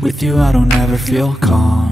with you I don't ever feel calm.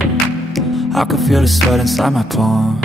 I can feel the sweat inside my palm.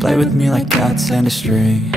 Play with me like cats and a string.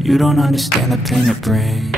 You don't understand the pain it brings.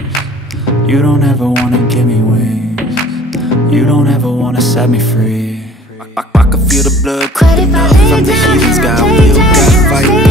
You don't ever wanna give me wings. You don't ever wanna set me free. I, I, I can feel the blood But creeping up. from the down heathens Got play will, dead got and fight,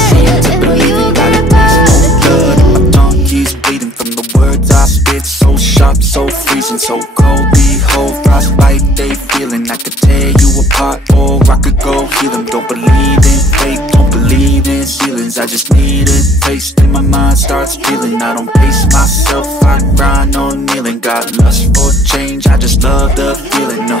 So cold, behold, frostbite they feeling. I could tear you apart, or I could go heal 'em. Don't believe in fate, don't believe in ceilings I just need a taste and my mind starts feeling. I don't pace myself, I grind on kneeling. Got lust for change, I just love the feeling uh.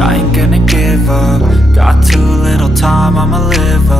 I ain't gonna give up. Got too little time, I'ma live up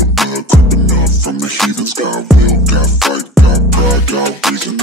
the heathens Got will, got fight, got pride, got reason